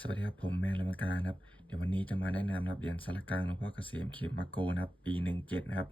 สวัสดีครับผมแมนลำการครับ เดี๋ยววันนี้จะมาแนะนำครับเหรียญสารกลางหลวงพ่อเกษมเขมมาโกนะครับ ปี 17นะครับ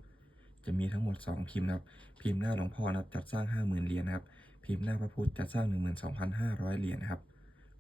จะมีทั้งหมด 2 พิมพ์นะครับ พิมพ์หน้าหลวงพ่อนะครับจัดสร้าง 50,000เหรียญนะครับ พิมพ์หน้าพระพุทธจัดสร้าง 12,500เหรียญนะครับ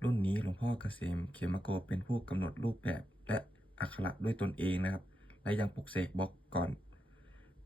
รุ่นนี้หลวงพ่อเกษมเขมมาโกเป็นผู้กำหนดรูปแบบและอักขระด้วยตนเองนะครับ และยังปลุกเสกบล็อกก่อน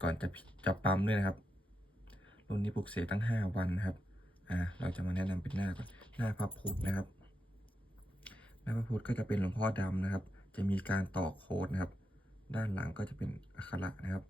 ก่อนจะจะปั๊มด้วยนะครับ รุ่นนี้ปลุกเสกตั้ง 5 วันนะครับ อ่า เราจะมาแนะนำเป็นหน้าก่อน หน้าพระพุทธนะครับ หน้าพระพุทธก็จะเป็นหลวงพ่อดำนะครับ จะมีการต่อโค้ดนะครับ ด้านหลังก็จะเป็นอักขระนะครับ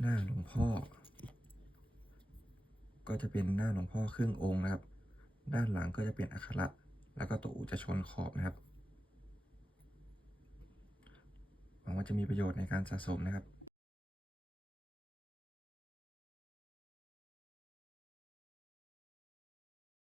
หน้าหลวงพ่อ ก็จะเป็นหน้าหลวงพ่อครึ่งองค์นะครับ ด้านหลังก็จะเป็นอักขระแล้วก็ตัวอูจะชนขอบนะครับหวังว่าจะมีประโยชน์ในการสะสมนะครับ